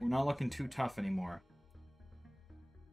We're not looking too tough anymore.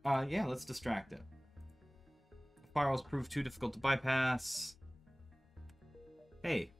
Uh, yeah, let's distract it. Firewalls prove too difficult to bypass. Hey.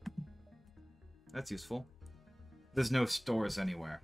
That's useful. There's no stores anywhere.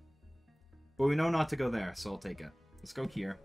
But we know not to go there, so I'll take it. Let's go here.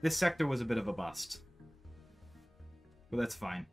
This sector was a bit of a bust. But that's fine.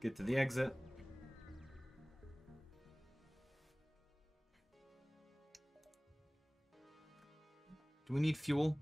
Get to the exit. Do we need fuel?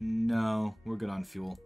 No, we're good on fuel.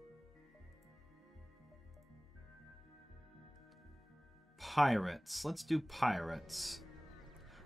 Pirates. Let's do pirates.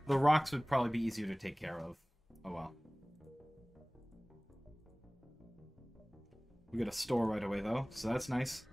The rocks would probably be easier to take care of. Oh well. We get a store right away though, so that's nice.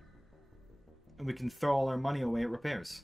And we can throw all our money away at repairs.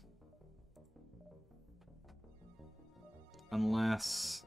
Unless...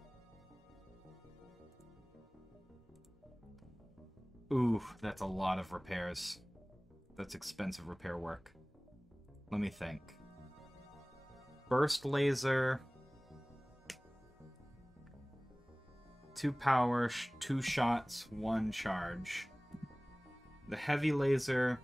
Ooh, that's a lot of repairs. That's expensive repair work. Let me think. Burst laser. Two power, sh two shots, one charge. The heavy laser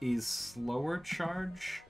is slower charge?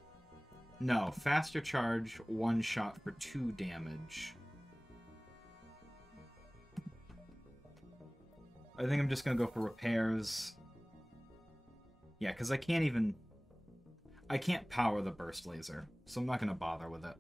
No, faster charge, one shot for two damage. I think I'm just gonna go for repairs. Yeah, because I can't even... I can't power the burst laser, so I'm not gonna bother with it.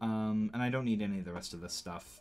Um, and I don't need any of the rest of this stuff.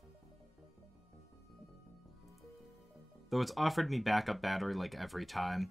Though it's offered me backup battery like every time.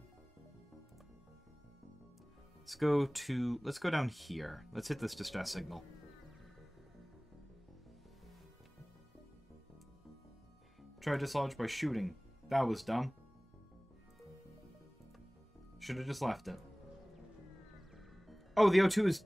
Let's go to... Let's go down here. Let's hit this distress signal. Try dislodge by shooting. That was dumb. Should have just left it. Oh, the O2 is...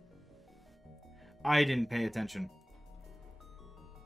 I didn't pay attention.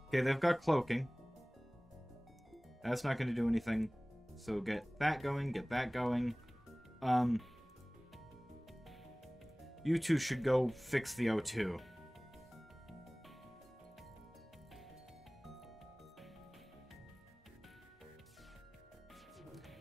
Okay, they've got cloaking. That's not going to do anything. So get that going, get that going. Um, you two should go fix the O2.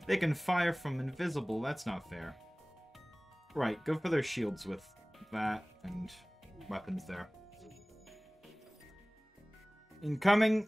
They can fire from invisible, that's not fair. Right, go for their shields with that and weapons there. Incoming!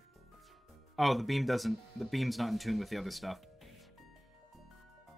Oh, the beam doesn't... The beam's not in tune with the other stuff.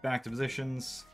Back to positions.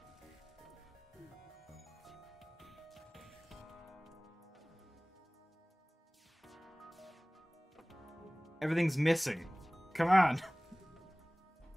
Everything's missing. Come on.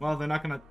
Well, they're not gonna...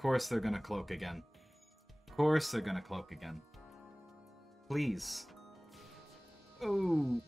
course they're gonna cloak again. Of course they're gonna cloak again. Please. Oh.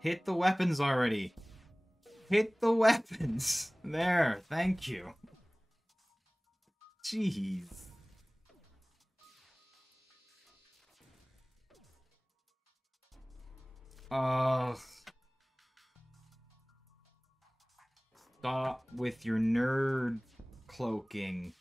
Hit the weapons already. Hit the weapons. There, thank you. Jeez. Ugh. Stop with your nerd cloaking.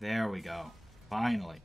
There we go. Finally.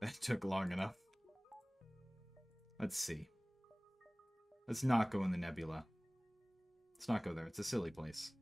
That took long enough. Let's see. Let's not go in the nebula. Let's not go there. It's a silly place.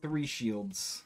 Three shields.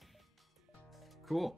Cool.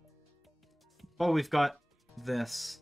Oh, we've got this.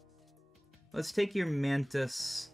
Let's take your Mantis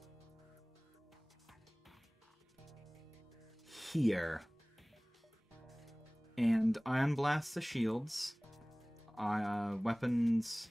here. And Ion Blast the shields uh, weapons,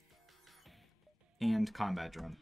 and combat drone.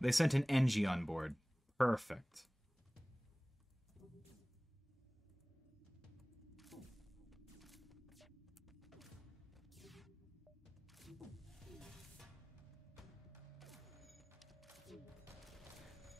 They sent an Engi on board. Perfect.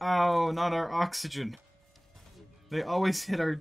Oh, not our oxygen. They always hit our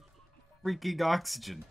freaking oxygen.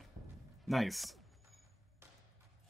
Nice.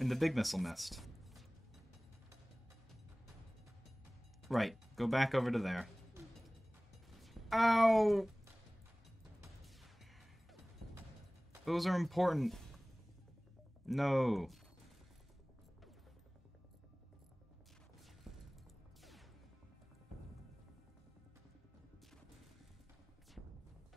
And the big missile missed. Right. Go back over to there. Ow! Those are important. No.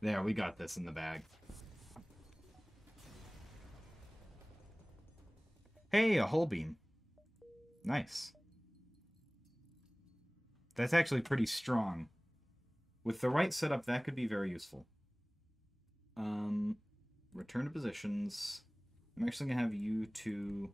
There, we got this in the bag. Hey, a hull beam. Nice. That's actually pretty strong. With the right setup, that could be very useful. Um, return to positions. I'm actually going to have you two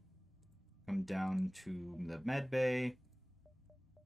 come down to the med bay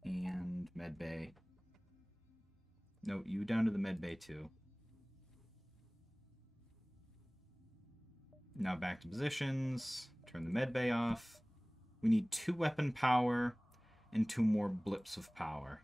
and med bay. No, you down to the med bay too. Now back to positions. Turn the med bay off. We need two weapon power and two more blips of power.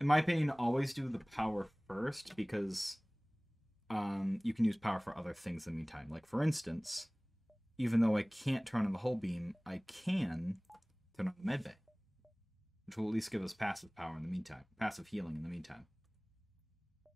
In my opinion, always do the power first because um, you can use power for other things in the meantime. Like, for instance, even though I can't turn on the hull beam, I can turn on the med bay, which will at least give us passive power in the meantime, passive healing in the meantime.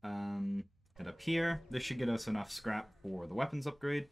Um, head up here. This should get us enough scrap for the weapons upgrade.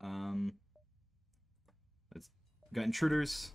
Um, let's got intruders.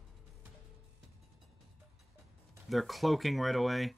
They're cloaking right away.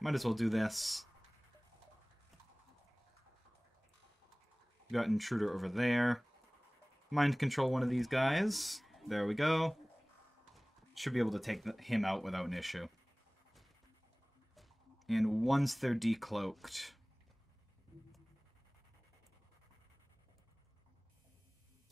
Might as well do this. Got intruder over there. Mind control one of these guys. There we go. Should be able to take him out without an issue. And once they're decloaked...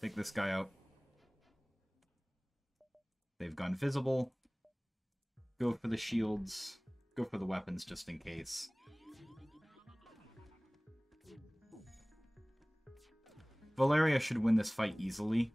Take this guy out. They've gone visible. Go for the shields. Go for the weapons just in case. Valeria should win this fight easily.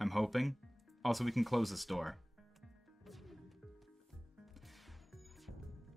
I'm hoping. Also, we can close this door.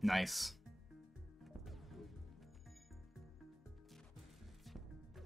Nice.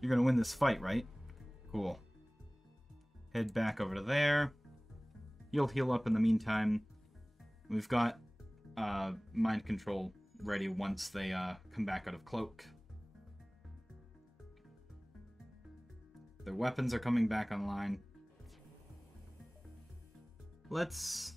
You're gonna win this fight, right? Cool. Head back over to there. You'll heal up in the meantime. We've got uh, mind control ready once they uh, come back out of cloak. Their weapons are coming back online. Let's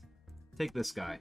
take this guy.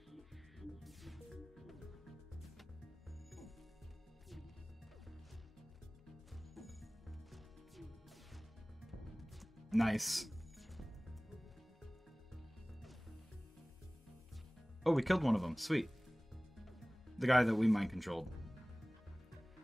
Nice. Oh, we killed one of them. Sweet. The guy that we mind controlled.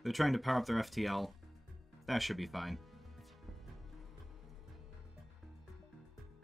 They're trying to power up their FTL. That should be fine.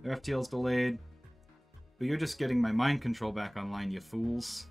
Their FTL's delayed. But you're just getting my mind control back online, you fools.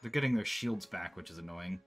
They're getting their shields back, which is annoying.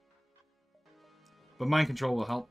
But mind control will help.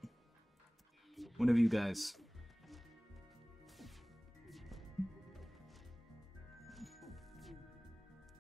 One of you guys.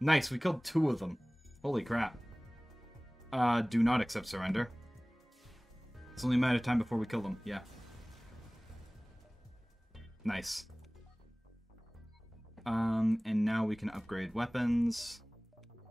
Nice, we killed two of them. Holy crap. Uh, do not accept surrender. It's only a matter of time before we kill them, yeah. Nice. Um, and now we can upgrade weapons.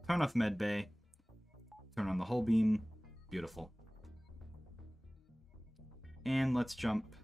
Turn off med bay. Turn on the hull beam. Beautiful. And let's jump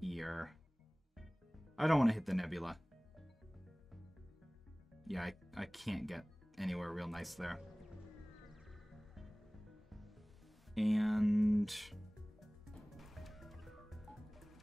here. I don't want to hit the nebula yeah, I, I can't get anywhere real nice there. And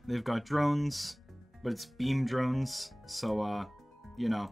they've got drones, but it's beam drones, so, uh, you know.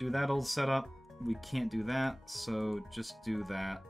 Do that old setup. We can't do that, so just do that.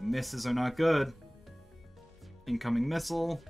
Misses are not good. Incoming missile.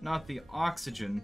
Not the oxygen.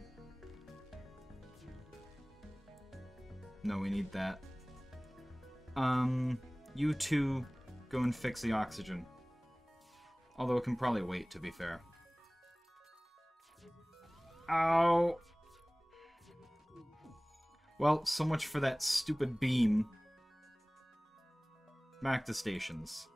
No, we need that. Um, you two go and fix the oxygen. Although it can probably wait, to be fair. Ow! Well, so much for that stupid beam. Back to stations.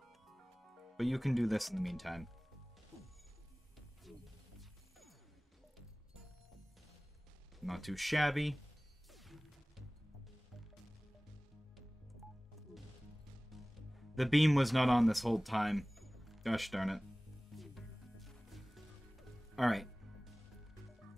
But you can do this in the meantime. Not too shabby. The beam was not on this whole time. Gosh darn it. Alright.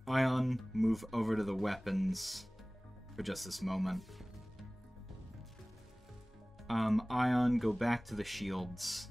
Ion, move over to the weapons for just this moment. Um, Ion, go back to the shields.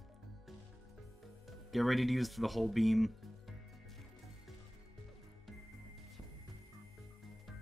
Get ready to use the hull beam.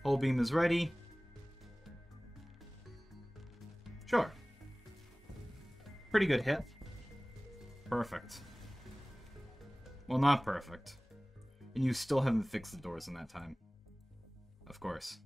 Hull beam is ready. Sure. Pretty good hit. Perfect. Well, not perfect. And you still haven't fixed the doors in that time. Of course.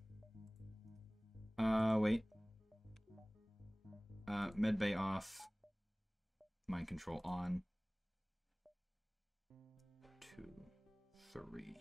Uh, wait. Uh, medbay off. Mind control on. Two, three.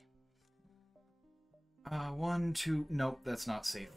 Uh, one, two. Nope, that's not safe.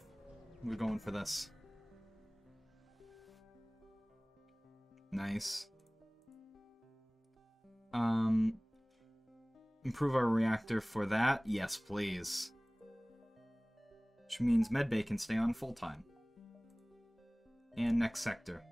We're going for this. Nice. Um, improve our reactor for that? Yes, please. Which means medbay can stay on full time. And next sector.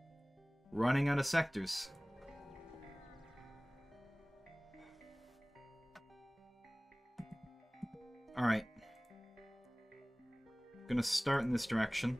Running out of sectors. Alright. Gonna start in this direction.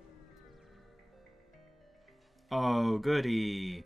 Oh, goody.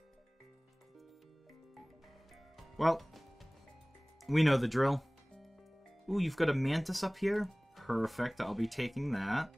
Well, we know the drill. Ooh, you've got a mantis up here? Perfect, I'll be taking that.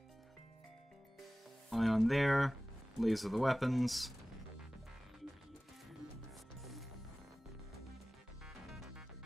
Ion there. Laser the weapons.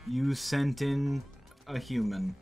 You sent in a human.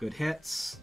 Good hits.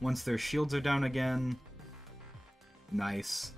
Once their shields are down again. Nice.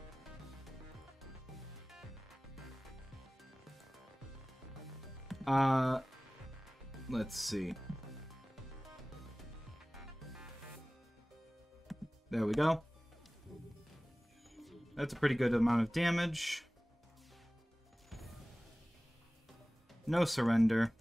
Uh, let's see. There we go. That's a pretty good amount of damage. No surrender.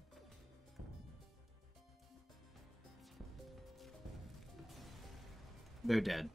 They're dead.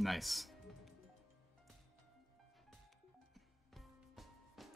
Nice.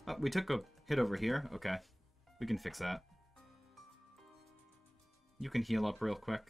Oh, we took a hit over here. Okay. We can fix that. You can heal up real quick.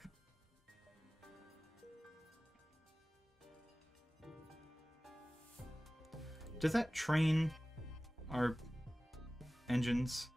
Does that train our engines?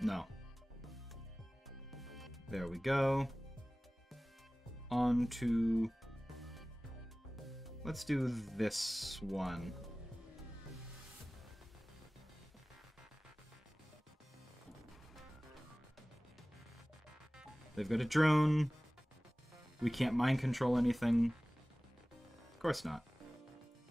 No. There we go on to... Let's do this one. They've got a drone. We can't mind control anything. Of course not.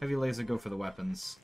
Heavy laser, go for the weapons.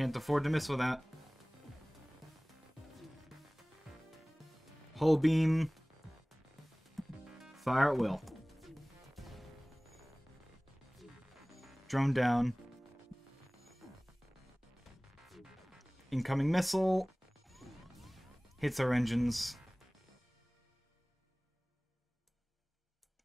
Can't afford to miss with that. Hull beam. Fire at will. Drone down. Incoming missile. Hits our engines.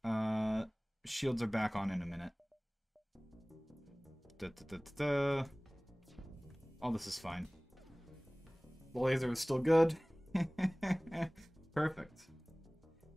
Uh, shields are back on in a minute. Da, da, da, all this is fine. The laser is still good. Perfect.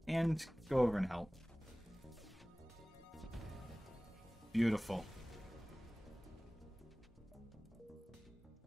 And go over and help. Beautiful.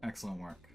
Excellent work.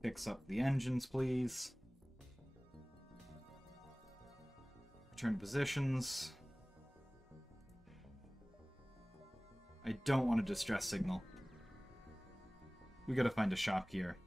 Fix up the engines, please. Return to positions. I don't want a distress signal. We gotta find a shop here.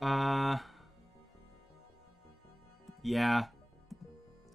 Uh... Yeah.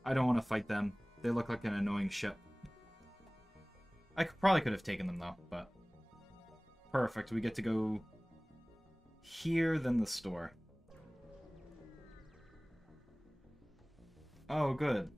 I don't want to fight them. They look like an annoying ship. I could, probably could have taken them, though, but... Perfect. We get to go here, then the store. Oh, good.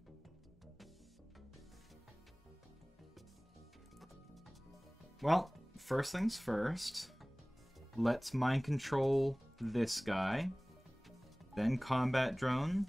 Well, first things first. Let's mind control this guy. Then combat drone.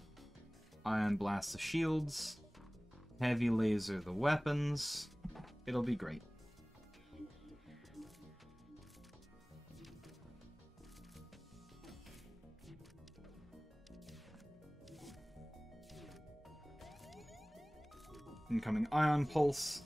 Ion blast the shields. Heavy laser the weapons. It'll be great. Incoming ion pulse.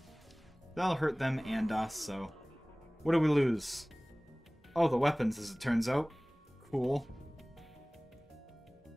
That'll hurt them and us, so... What do we lose? Oh, the weapons, as it turns out. Cool.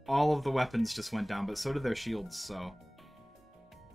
All of the weapons just went down, but so did their shields, so...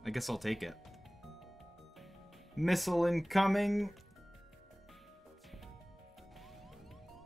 I guess I'll take it. Missile incoming!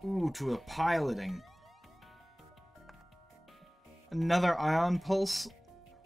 Ooh, to a piloting. Another ion pulse?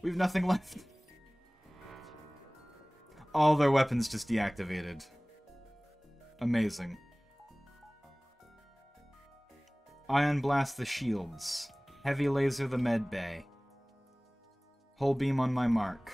We've nothing left. All their weapons just deactivated. Amazing. Ion blast the shields. Heavy laser the med bay. Hull beam on my mark.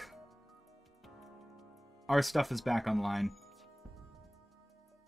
Our stuff is back online.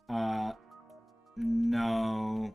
Uh, no.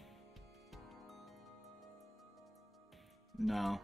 No.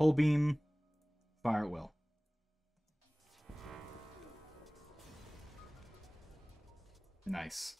Hull beam, fire at will. Nice.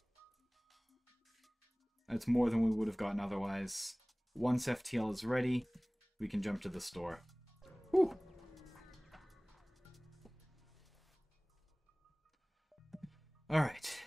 That's more than we would have gotten otherwise. Once FTL is ready, we can jump to the store. Whew. Alright.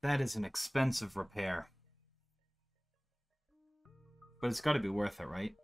That is an expensive repair. But it's got to be worth it, right?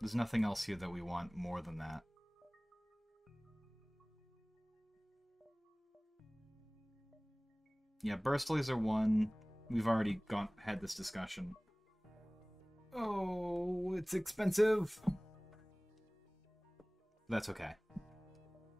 There's nothing else here that we want more than that. Yeah, burst laser one. We've already gone had this discussion. Oh, it's expensive. That's okay.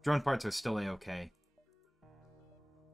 Drone parts are still a-okay.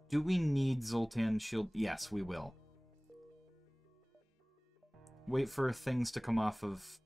Do we need Zoltan shield? Yes, we will. Wait for things to come off of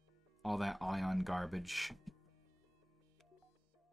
all that ion garbage.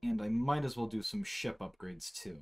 And I might as well do some ship upgrades too.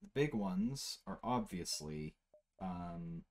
The big ones are obviously um,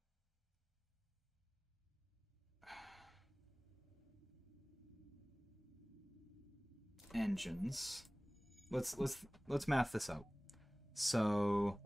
engines. Let's let's let's math this out. So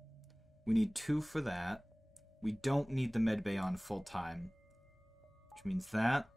we need two for that. We don't need the medbay on full time, which means that.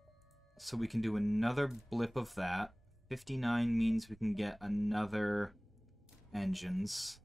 So we can do another blip of that. 59 means we can get another engines.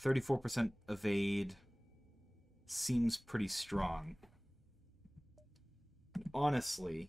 34% evade seems pretty strong. Honestly,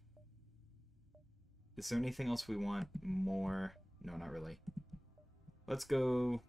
is there anything else we want more? No, not really. Let's go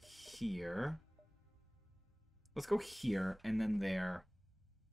here. Let's go here, and then there,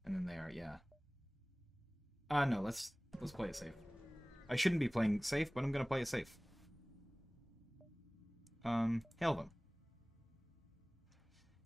and then they are, yeah. Uh, no, let's, let's play it safe. I shouldn't be playing safe, but I'm gonna play it safe. Um, hail them.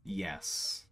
Yes.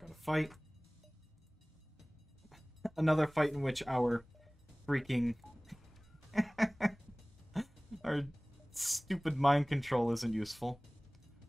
Gotta fight. Another fight in which our freaking... our stupid mind control isn't useful.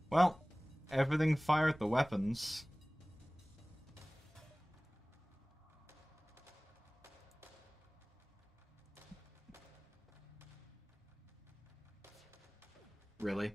Well, everything fire at the weapons. Really?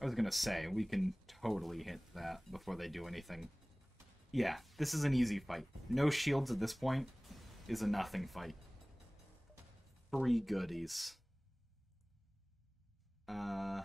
I was gonna say, we can totally hit that before they do anything. Yeah, this is an easy fight. No shields at this point is a nothing fight. Free goodies. Uh...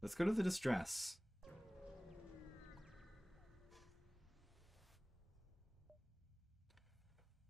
Let's go to the distress.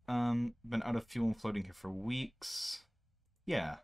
Um, been out of fuel and floating here for weeks. Yeah.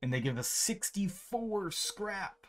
And they give us 64 scrap.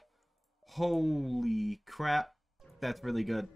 Holy crap. That's really good.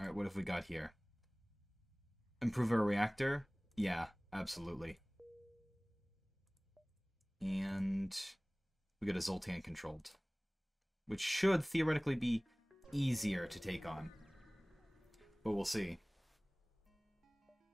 Alright, what have we got here? Improve our reactor? Yeah, absolutely. And we got a Zoltan controlled. Which should theoretically be easier to take on. But we'll see.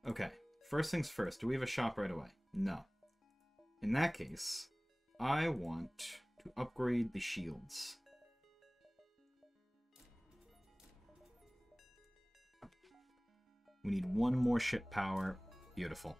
Okay, first things first. Do we have a shop right away? No. In that case, I want to upgrade the shields. We need one more ship power. Beautiful.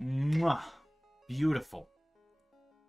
Mwah! Beautiful.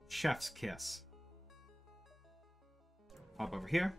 Chef's kiss. Hop over here.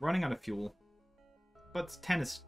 Running out of fuel. But tennis.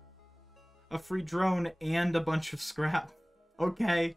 a free drone and a bunch of scrap. Okay.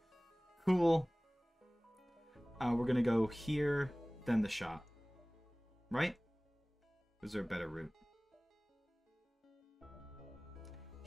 Cool. Uh, we're gonna go here, then the shop. Right? Is there a better route?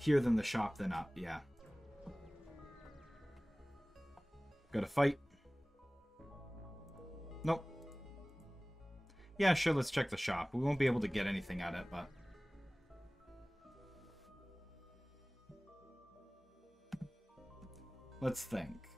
Here, then the shop, then up, yeah. Gotta fight. Nope. Yeah, sure, let's check the shop. We won't be able to get anything at it, but... Let's think.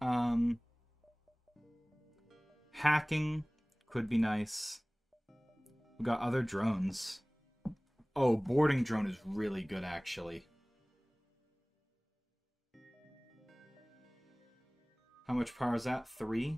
Um... Hacking could be nice. We got other drones. Oh, boarding drone is really good, actually. How much power is that? Three?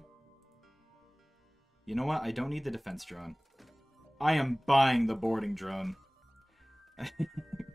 You know what? I don't need the defense drone. I am buying the boarding drone.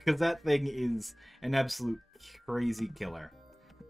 Because that thing is an absolute crazy killer.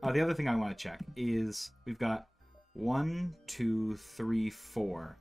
Uh, the other thing I want to check is we've got one, two, three, four.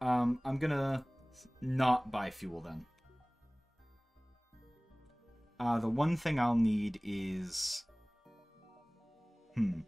Um, I'm gonna not buy fuel then. Uh, the one thing I'll need is... Hmm.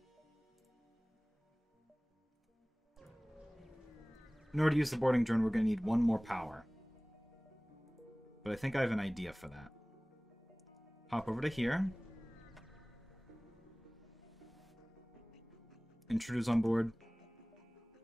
In order to use the boarding drone, we're going to need one more power. But I think I have an idea for that. Hop over to here. Intruders on board.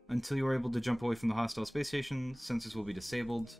Until you are able to jump away from the hostile space station, sensors will be disabled.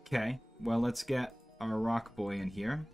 Okay, well, let's get our rock boy in here.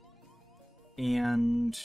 And...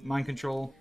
Mind control.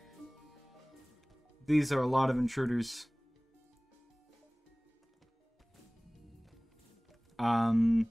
These are a lot of intruders. Um,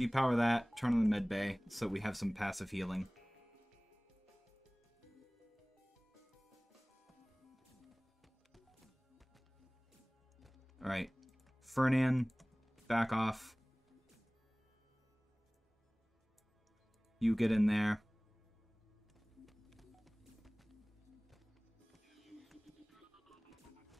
depower that, turn on the med bay, so we have some passive healing. Alright. Fernan, back off. You get in there.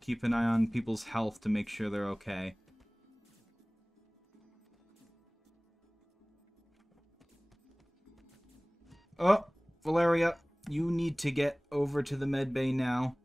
Keep an eye on people's health to make sure they're okay. Oh, Valeria, you need to get over to the med bay now.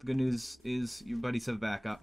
The good news is your buddies have backup.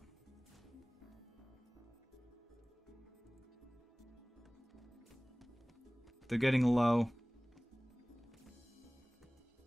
They're getting low.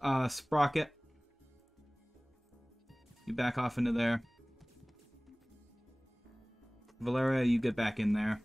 Uh, Sprocket. You back off into there. Valeria, you get back in there.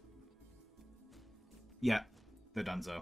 Yeah, they're donezo.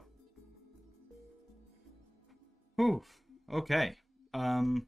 Whew. Okay. Um,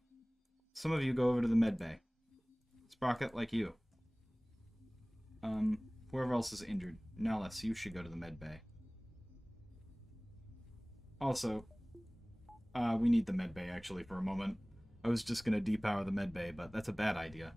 some of you go over to the med bay. Sprocket, like you. Um, whoever else is injured. Nellis, you should go to the med bay. Also, uh, we need the med bay, actually, for a moment. I was just gonna depower the med bay, but that's a bad idea.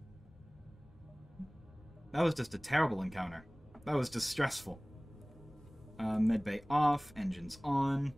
That was just a terrible encounter. That was just stressful. Uh, med bay off, engines on.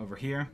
Over here.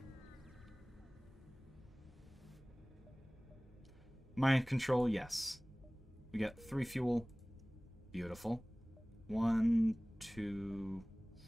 Mind control, yes. We get three fuel. Beautiful. One, two,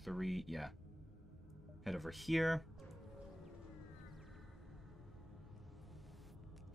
three. Yeah. Head over here.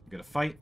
We got a fight.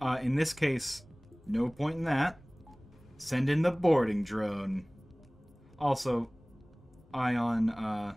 Uh, in this case, no point in that. Send in the boarding drone. Also, Ion, uh...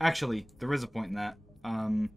Actually, there is a point in that. Um,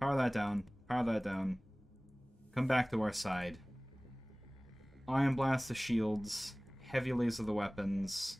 power that down. Power that down. Come back to our side. Ion blast the shields. Heavy laser the weapons.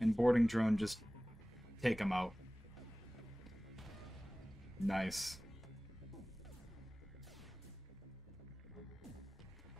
And boarding drone just take them out. Nice.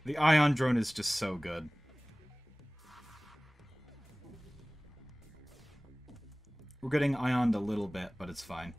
The ion drone is just so good. We're getting ioned a little bit, but it's fine.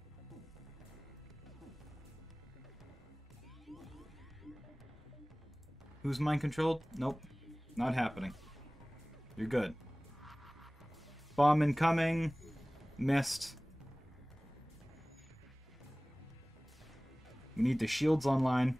Who's mind controlled? Nope. Not happening. You're good. Bomb incoming. Missed. We need the shields online.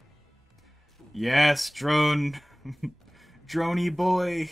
Yes, drone. Droney boy.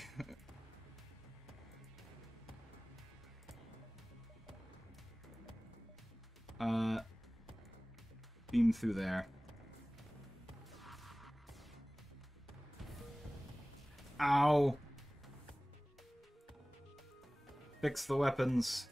Uh, beam through there. Ow. Fix the weapons.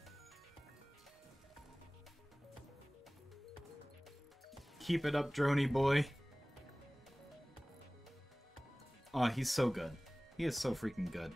Keep it up, Droney boy. Oh, he's so good. He is so freaking good.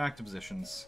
Back to positions.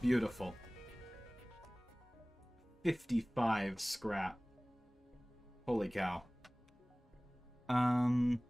Beautiful. 55 scrap. Holy cow. Um...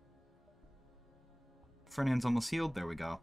Fernand's almost healed. There we go.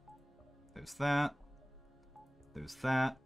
There's that. There's that.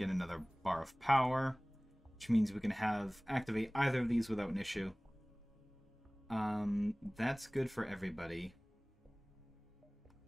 Get another bar of power, which means we can have activate either of these without an issue. Um, that's good for everybody.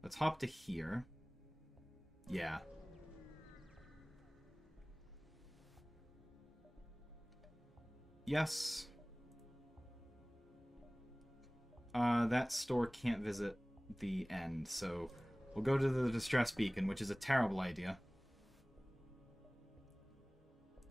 Let's hop to here. Yeah. Yes. Uh, that store can't visit the end, so we'll go to the distress beacon, which is a terrible idea.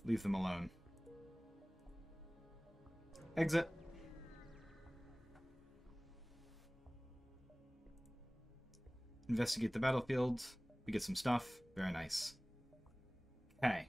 Leave them alone. Exit. Investigate the battlefield. We get some stuff. Very nice. Okay.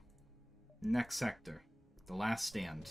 Next sector. The last stand.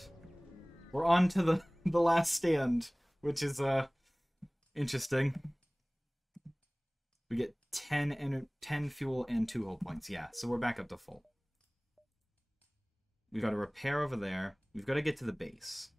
We're on to the, the last stand, which is, uh, interesting. We get 10 and 10 fuel and 2 hull points. Yeah, so we're back up to full. We've got a repair over there. We've got to get to the base.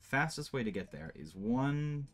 Fastest way to get there is one...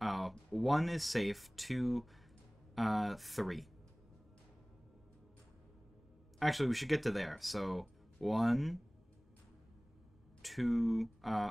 Uh, one is safe, two uh, three. Actually, we should get to there. So, one, two, uh,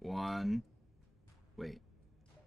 one, wait,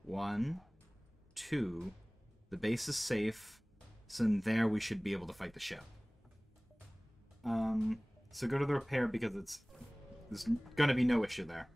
one, two, the base is safe, so in there we should be able to fight the ship. Um, so go to the repair because it's, there's gonna be no issue there.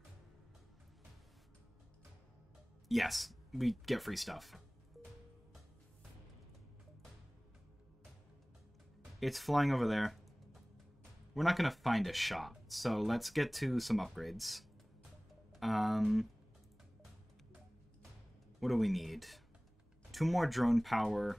Yes, we get free stuff. It's flying over there. We're not going to find a shop, so let's get to some upgrades. Um, what do we need? Two more drone power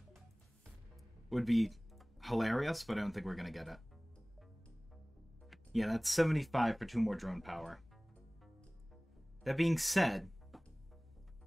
would be hilarious, but I don't think we're going to get it. Yeah, that's 75 for two more drone power. That being said,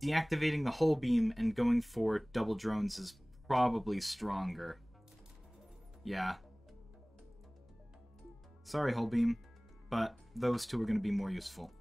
deactivating the hull beam and going for double drones is probably stronger. Yeah. Sorry, Hullbeam, but those two are going to be more useful.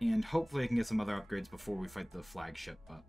And hopefully I can get some other upgrades before we fight the flagship, but...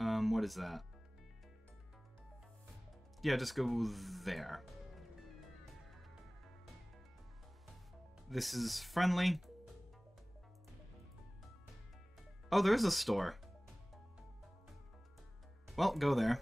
Um, what is that? Yeah, just go there. This is friendly. Oh, there is a store. Well, go there.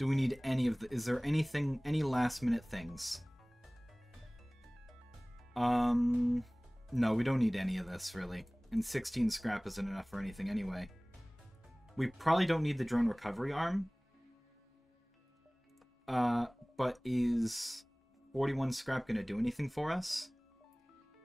Do we need any of the... Is there anything... Any last-minute things? Um... No, we don't need any of this, really. And 16 scrap isn't enough for anything anyway. We probably don't need the drone recovery arm. Uh, but is 41 scrap going to do anything for us?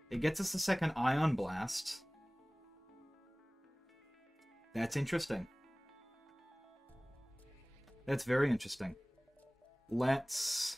It gets us a second ion blast. That's interesting. That's very interesting. Let's...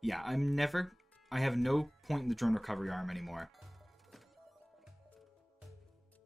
Yeah, I'm never... I have no point in the drone recovery arm anymore.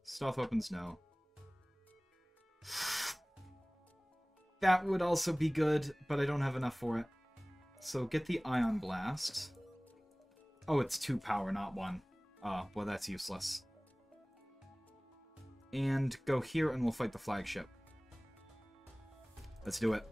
Stealth weapons, no. That would also be good, but I don't have enough for it. So get the Ion Blast. Oh, it's two power, not one. Uh, well, that's useless. And go here and we'll fight the flagship. Let's do it.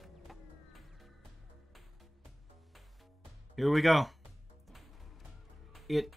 Here we go. It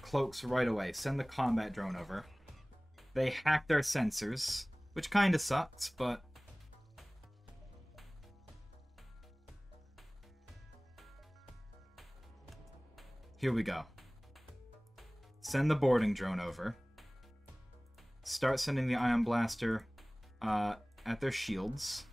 cloaks right away. Send the combat drone over. They hacked our sensors, which kind of sucks, but... Here we go. Send the boarding drone over. Start sending the ion blaster uh, at their shields.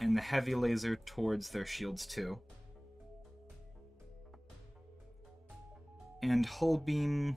And the heavy laser towards their shields too. And hull beam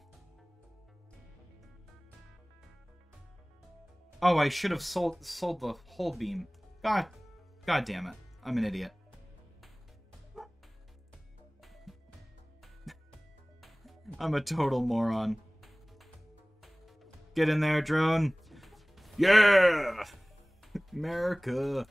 Oh, I should have sold sold the hull beam. God, God damn it! I'm an idiot. I'm a total moron. Get in there, drone. Yeah, America.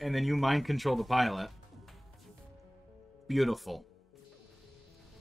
And then you mind control the pilot. Beautiful.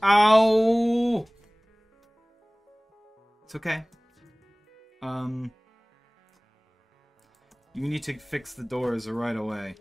Ow! It's okay. Um. You need to fix the doors right away.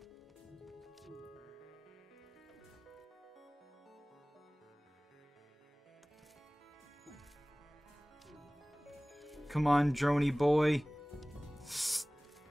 Come on, droney boy.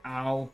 Ow.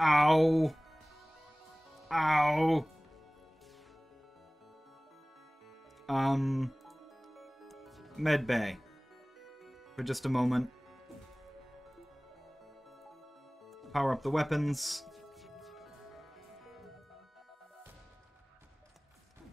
Ow. Ow. Um. Medbay for just a moment. Power up the weapons.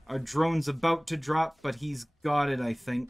Our drone's about to drop, but he's got it, I think.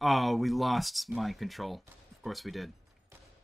Oh, we lost mind control. Of course we did.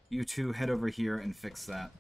You two head over here and fix that.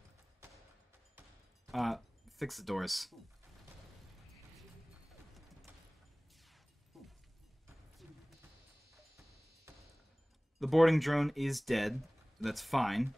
Uh, fix the doors. The boarding drone is dead. That's fine.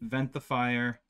Vent the fire.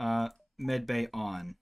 Uh, medbay on.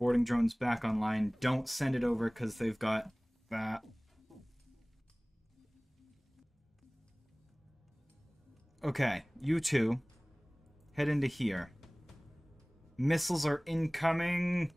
Boarding drone's back online. Don't send it over because they've got that. Okay, you two head into here. Missiles are incoming.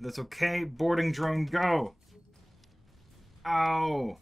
That's okay. Boarding drone, go. Ow.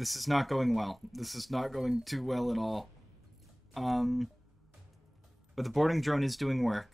This is not going well. This is not going too well at all. Um, but the boarding drone is doing work.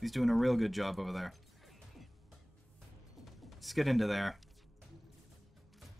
He's doing a real good job over there. Let's get into there.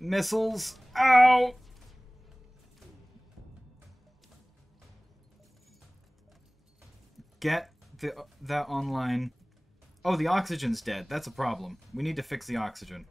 Missiles. Ow! Get the that online. Oh, the oxygen's dead. That's a problem. We need to fix the oxygen.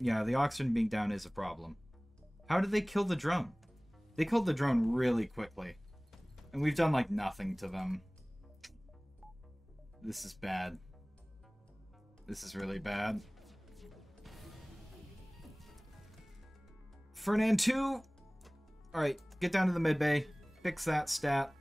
Yeah, the oxygen being down is a problem. How did they kill the drone? They killed the drone really quickly. And we've done, like, nothing to them. This is bad. This is really bad. Fernand 2! Alright, get down to the medbay. Fix that stat.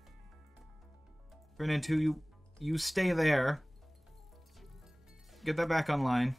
Ferdinand 2, you, you stay there. Get that back online.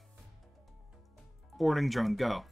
Boarding drone, go.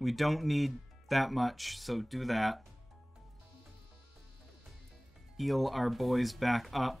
We don't need that much, so do that. Heal our boys back up.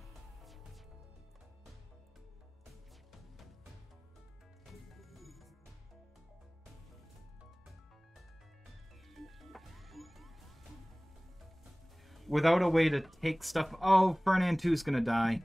Without a way to take stuff... Oh, Fernand 2's gonna die.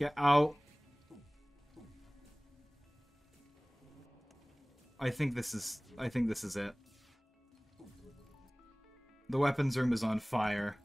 Get out. I think this is... I think this is it. The weapons room is on fire.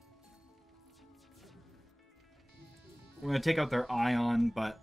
We're gonna take out their ion, but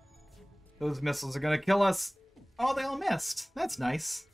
those missiles are gonna kill us. Oh, they all missed. That's nice.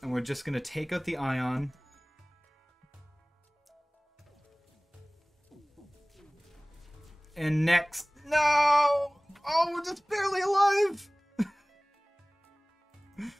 And we're just gonna take out the ion. And next... No! Oh, we're just barely alive!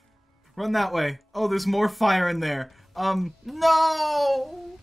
Run that way. Oh, there's more fire in there. Um, no!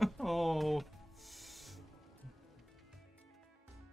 oh.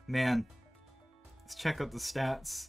Man. Let's check out the stats.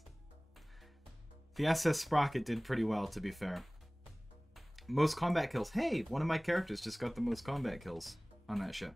The SS Sprocket did pretty well, to be fair. Most combat kills. Hey, one of my characters just got the most combat kills on that ship.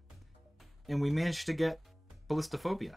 And we managed to get Ballistophobia.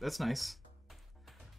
That's nice.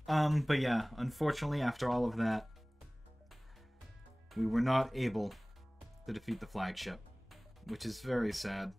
Um, but yeah, unfortunately, after all of that, we were not able to defeat the flagship, which is very sad.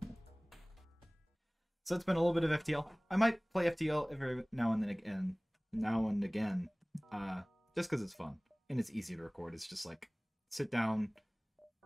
So it's been a little bit of FTL. I might play FTL every now and then again, now and again, uh, just because it's fun and it's easy to record. It's just like sit down,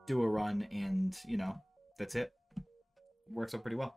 do a run, and you know that's it. Works out pretty well.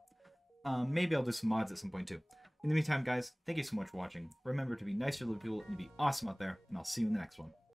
Um, maybe I'll do some mods at some point too. In the meantime, guys, thank you so much for watching. Remember to be nice to other people and to be awesome out there, and I'll see you in the next one.